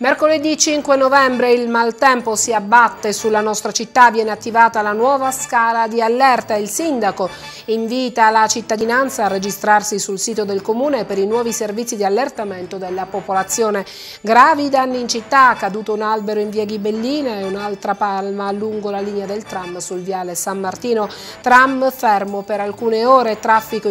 Mercoledì 5 novembre il maltempo si abbatte sulla nostra città, viene attivata la nuova scala di allerta. Il sindaco invita la cittadinanza a registrarsi sul sito del comune per i nuovi servizi di allertamento della popolazione. Gravi danni in città, caduto un albero in via Ghibellina e un'altra palma lungo la linea del tram sul viale San Martino. Tram fermo per alcune ore, traffico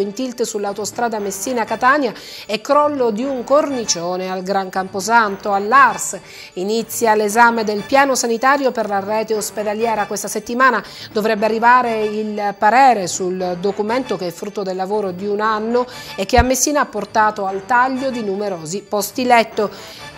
in tilt sull'autostrada Messina-Catania e crollo di un cornicione al Gran Camposanto, all'Ars Ars. Inizia l'esame del piano sanitario per la rete ospedaliera questa settimana. Dovrebbe arrivare il parere sul documento che è frutto del lavoro di un anno e che a Messina ha portato al taglio di numerosi posti letto.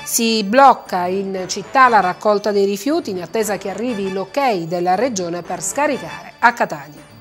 Si blocca in città la raccolta dei rifiuti in attesa che arrivi l'ok della regione per scaricare a Catania.